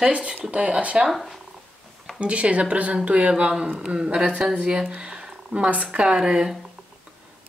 Cześć, tutaj Asia. Dzisiaj zaprezentuję Wam mm, recenzję maskary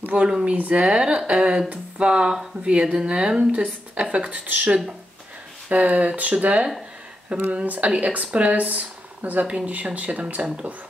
Volumizer 2 w jednym. To jest efekt 3, 3D mm, z AliExpress za 57 centów.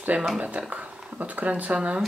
Tutaj mamy tak odkręcone.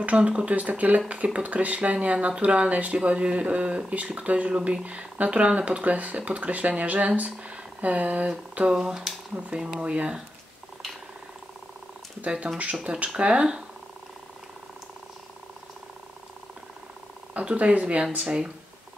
Początku to jest takie lekkie podkreślenie naturalne, jeśli chodzi, e, jeśli ktoś lubi naturalne podkreślenie rzęs, e, to wyjmuję tutaj tą szczoteczkę. A tutaj jest więcej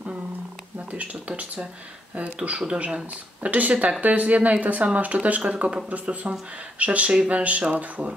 mm, na tej szczoteczce e, tuszu do rzęs. Znaczy się tak, to jest jedna i ta sama szczoteczka, tylko po prostu są szerszy i węższy otwór.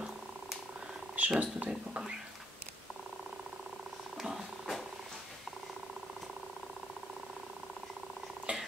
Jeszcze raz tutaj pokażę.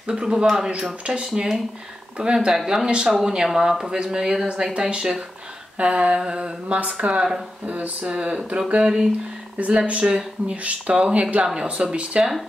Wypróbowałam już ją wcześniej. Powiem tak, dla mnie szału nie ma. Powiedzmy jeden z najtańszych e, maskar z drogerii jest lepszy niż to, jak dla mnie osobiście.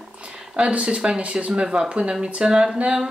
Ale dosyć fajnie się zmywa płynem micelarnym.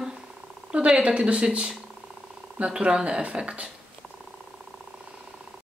Dodaje taki dosyć naturalny efekt.